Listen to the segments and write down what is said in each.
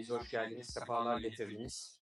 Hepiniz hoş geldiniz, sefalar getirdiniz.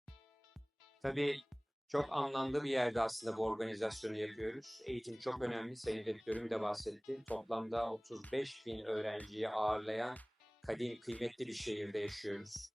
Tabii çok anlamlı bir yerde aslında bu organizasyonu yapıyoruz. Eğitim çok önemli, Sayın Rektörüm de bahsetti. Toplamda 35 bin öğrenciyi ağırlayan kadim, kıymetli bir şehirde yaşıyoruz.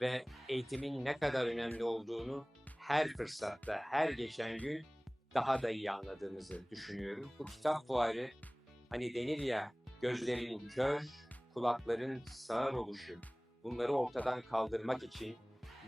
Ve eğitimin ne kadar önemli olduğunu her fırsatta, her geçen gün daha da iyi anladığımızı düşünüyorum. Bu kitap fuarı hani denir ya gözlerin kör, kulakların sağır oluşu. Bunları ortadan kaldırmak için,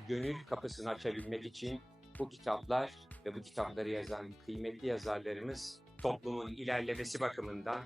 gönül kapısını açabilmek için bu kitaplar ve bu kitapları yazan kıymetli yazarlarımız toplumun ilerlemesi bakımından,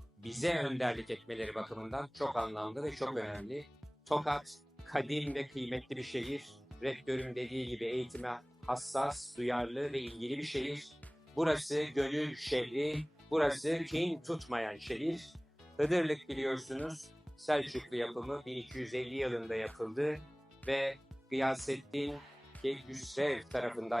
bize önderlik etmeleri bakımından çok anlamlı ve çok önemli. Tokat kadim ve kıymetli bir şehir. Rektörüm dediği gibi eğitime hassas, duyarlı ve ilgili bir şehir. Burası gönül şehri, burası kin tutmayan şehir. Hıdırlık biliyorsunuz Selçuklu yapımı 1250 yılında yapıldı ve Gıyasettin Keyhüsrev tarafından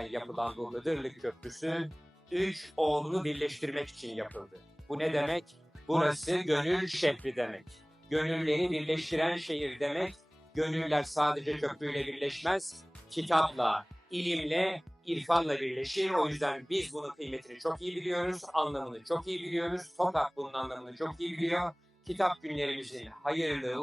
yapılan bu Hıdırlık Köprüsü üç oğlunu birleştirmek için yapıldı. Bu ne demek? Burası gönül şehri demek. Gönülleri birleştiren şehir demek. Gönüller sadece köprüyle birleşmez, kitapla, ilimle, irfanla birleşir. O yüzden biz bunun kıymetini çok iyi biliyoruz, anlamını çok iyi biliyoruz. Tokat bunun anlamını çok iyi biliyor. Kitap günlerimizin hayırlı,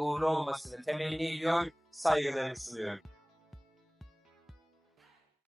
uğurlu olmasını temenni ediyor, saygılarımı sunuyorum.